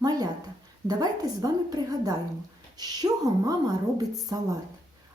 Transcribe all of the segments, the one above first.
Малята, давайте з вами пригадаємо, з чого мама робить салат.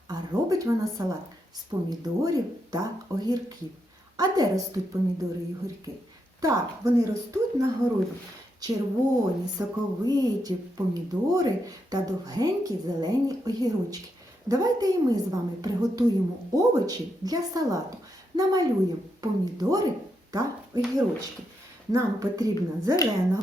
А робить вона салат з помідорів та огірків. А де ростуть помідори і огірки? Так, вони ростуть на городі. Червоні, соковиті помідори та довгенькі зелені огірочки. Давайте і ми з вами приготуємо овочі для салату. Намалюємо помідори та огірочки. Нам потрібна зелена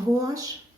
гуаш,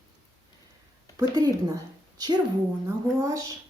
потрібна червона гуаш.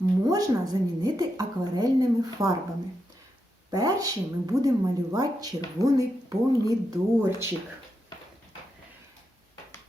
Можна замінити акварельними фарбами. Перший ми будемо малювати червоний помідорчик.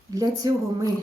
Для цього ми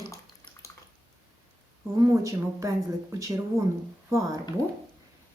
вмочимо пензлик у червону фарбу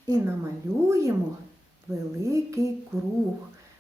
і намалюємо великий круг.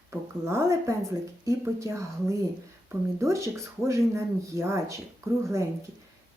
Поклали пензлик і потягли. Помідорчик схожий на м'ячик, кругленький.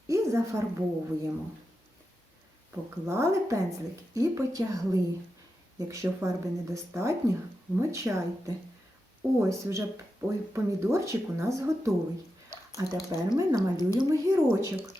І зафарбовуємо. Поклали пензлик і потягли. Якщо фарби недостатньо, вмочайте. Ось ой, помідорчик у нас готовий. А тепер ми намалюємо гірочок.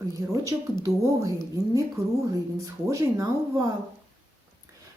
Огірочок довгий, він не круглий, він схожий на овал.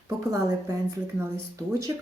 Поклали пензлик на листочок,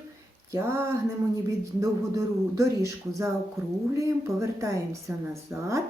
тягнемо ніби довгу доріжку, заокруглюємо, повертаємося назад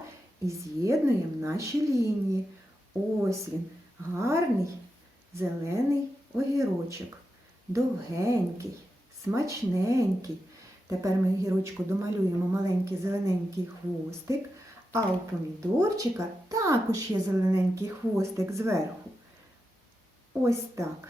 і з'єднуємо наші лінії. Ось він, гарний зелений огірочок. Довгенький, смачненький. Тепер ми огірочку домалюємо маленький зелененький хвостик, а у помідорчика також є зелененький хвостик зверху. Ось так.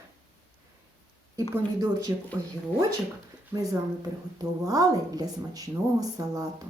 І помідорчик огірочок ми з вами приготували для смачного салату.